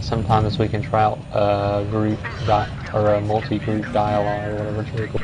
sometime we can try out a group di or a multi-group dialogue or whatever it's really cool.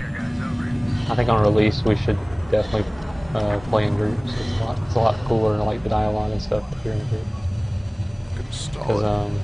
I think on release we should definitely uh, play in groups. It's a lot, it's a lot cooler than like the dialogue and stuff if you're in a group. Because um,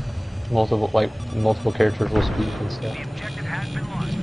multiple like multiple characters will speak and stuff. The objective has been lost.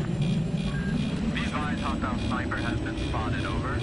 Be advised, hostile sniper has been spotted. Over.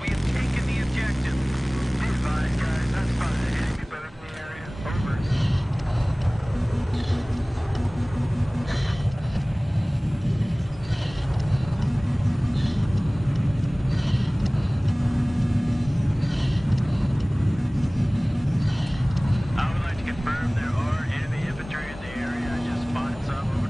We have taken the objective. Be advised, guys. That's fine. Enemy boat in the area. Over. I would like to confirm there are enemy infantry in the area. I just spotted some. Over.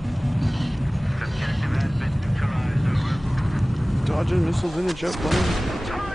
The objective has been neutralized. Over. Dodging missiles in a jet plane.